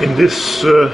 In this uh,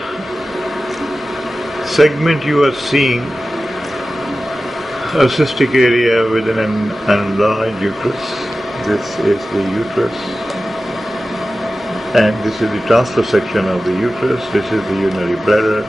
segment, you are seeing a cystic area within an enlarged uterus. This is the uterus, and this is the transverse section of the uterus. This is the urinary bladder,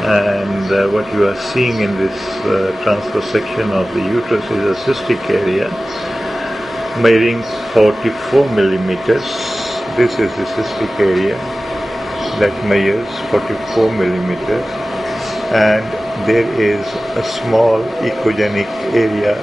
and uh, what you are seeing in this uh, transverse section of the uterus is a cystic area measuring 44 millimeters. This is the cystic area that measures 44 millimeters and there is a small echogenic area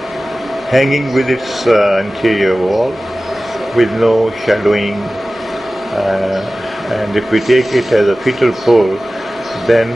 hanging with its uh, anterior wall with no shadowing uh, and if we take it as a fetal pole then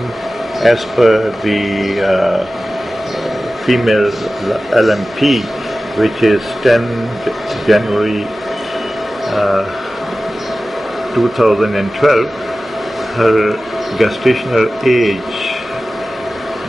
as per the uh, female LMP which is 10 January uh, 2012 her gestational age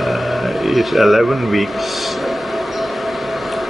uh, is 11 weeks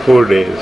4 days.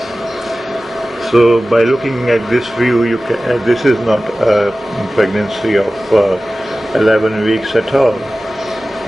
So by looking at this view you can, uh, this is not a pregnancy of uh, 11 weeks at all.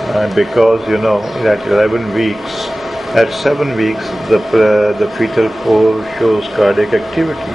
Uh, because you know at 11 weeks at 7 weeks the, uh, the fetal pole shows cardiac activity.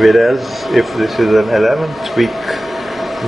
Whereas if this is an 11th week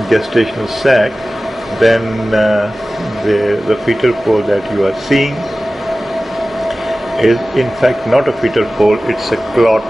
gestational sac then uh, the, the fetal pole that you are seeing is in fact not a fetal pole, it's a clot.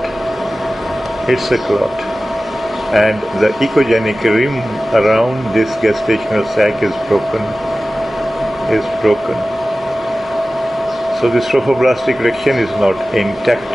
It's a clot. And the echogenic rim around this gestational sac is broken. Is broken. So this trophoblastic reaction is not intact.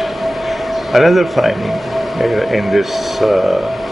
Another finding in this uh,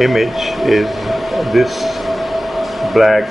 image is this black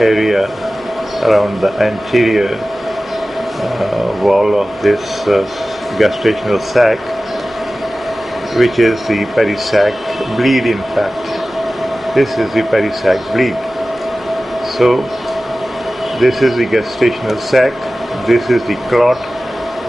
area around the anterior uh, wall of this uh, gestational sac, which is the perisac bleed in fact. This is the perisac bleed. So, this is the gestational sac, this is the clot,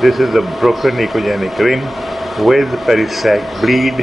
this is the broken echogenic rim with perisac bleed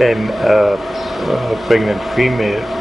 in a, a pregnant female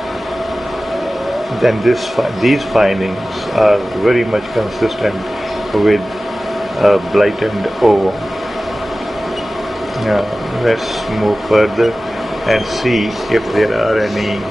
then this, these findings are very much consistent with a blighted ovum. Now let's move further and see if there are any,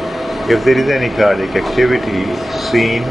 if there is any cardiac activity seen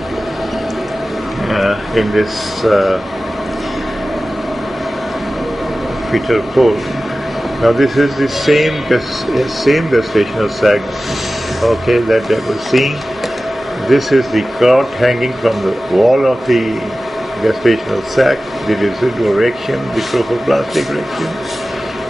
uh, in this uh, fetal pole. Now this is the same same gestational sac, okay, that I was seeing this is the clot hanging from the wall of the gestational sac, the decidual reaction, the trophoblastic reaction,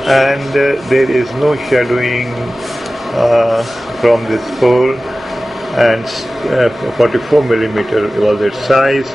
and uh, there is no shadowing uh, from this pole. And uh, 44 millimeter was its size.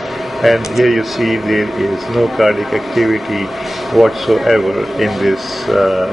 And here you see there is no cardiac activity whatsoever in this uh,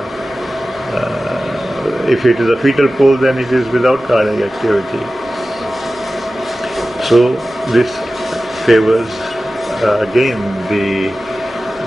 uh, if it is a fetal pole then it is without cardiac activity so this favors uh, again the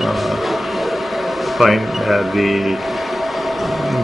uh, find uh, the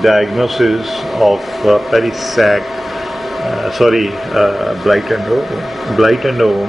diagnosis of uh, perisac, uh, sorry, uh, blighted ovum. Blighted ovum.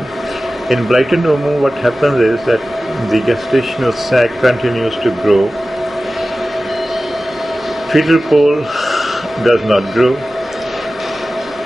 In blighted ovum, what happens is that the gestational sac continues to grow. Fetal pole does not grow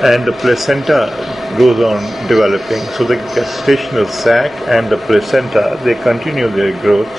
and the placenta goes on developing. So the gestational sac and the placenta they continue their growth.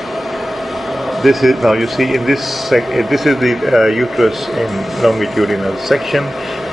This is now you see in this sec, this is the uh, uterus in longitudinal section,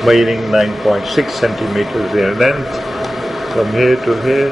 measuring 9.6 centimeters in length from here to here,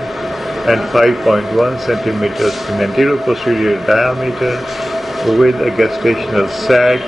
and 5.1 centimeters in anterior posterior diameter, with a gestational sac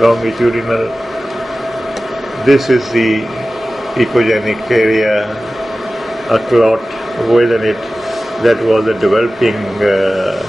longitudinal. This is the echogenic area, a clot within it that was a developing, uh,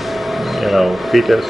you know, fetus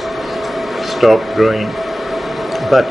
stopped growing. But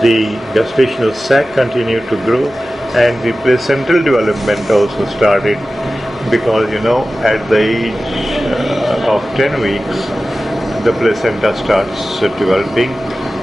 the gestational sac continued to grow and the placental development also started because, you know, at the age uh, of 10 weeks, the placenta starts developing.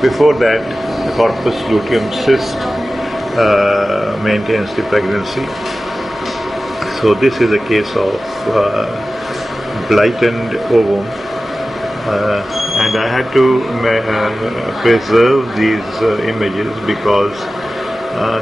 Before that, the corpus luteum cyst uh, maintains the pregnancy So this is a case of uh, blighted ovum, uh, and I had to uh, preserve these images because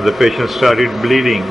the patient started bleeding,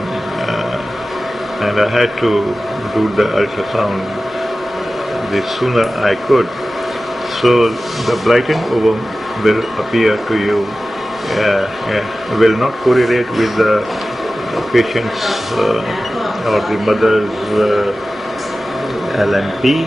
and I had to do the ultrasound the sooner I could. So the blighted ovum will appear to you, will not correlate with the patient's or the mother's LMP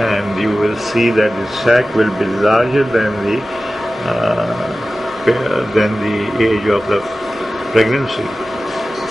and you will see that the sac will be larger than the uh, than the age of the pregnancy.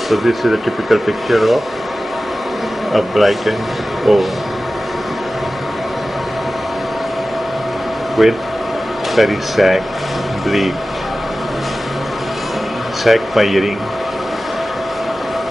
So this is a typical picture of a blighted ovum with peri-sac bleed, sac measuring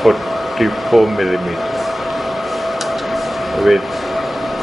44 millimeter with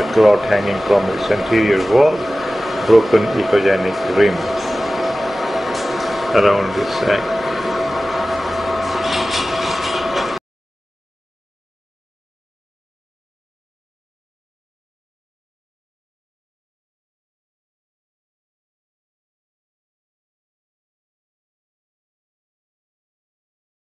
a clot hanging from its anterior wall, broken echogenic rim around the sac.